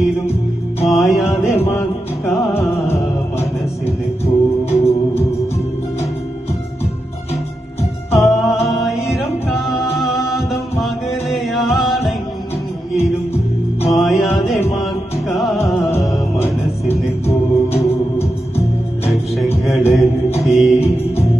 എങ്കിലും മായാതെ മക്ക മനസ്സിന് പോ. ആയിരം കാതം മകലെയാണെങ്കിലും മായാതെ മക്ക മനസ്സിന് പോ. ലക്ഷങ്ങളെത്തി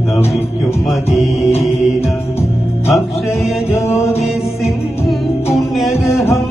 നമിക്കും മദീന. അക്ഷയ ജ്യോതിസിൻ പുണ്യഗ്രഹം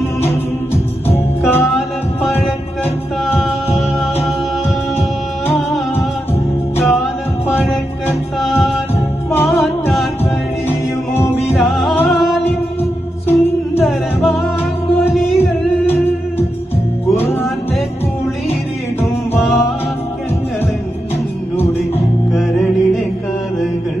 ഖുർആന്റെ കുളിരിടും വാക്യങ്ങളെന്നുടെ കരളിലെ കറകൾ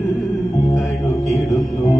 കഴുകിടുന്നു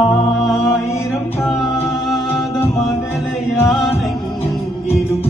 ആയിരം കാതമകലയാണെങ്കിലും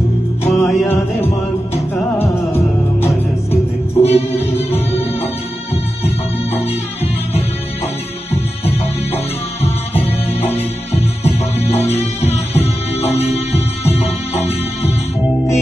മായാതെ മക്ക മനസ്സിൽ നിൽക്കൂ.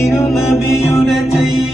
തിരുനബിയുടെ ചെയ്ത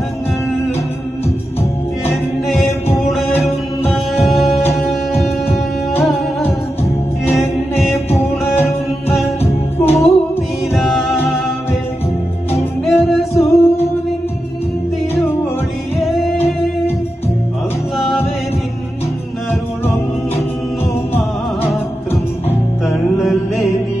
നീ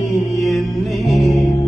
എന്നെ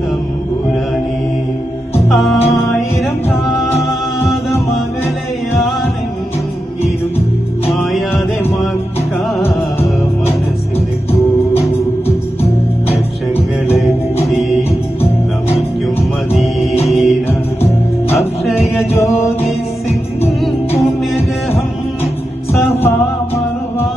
തമ്പുരാനേ? ആയിരം കാ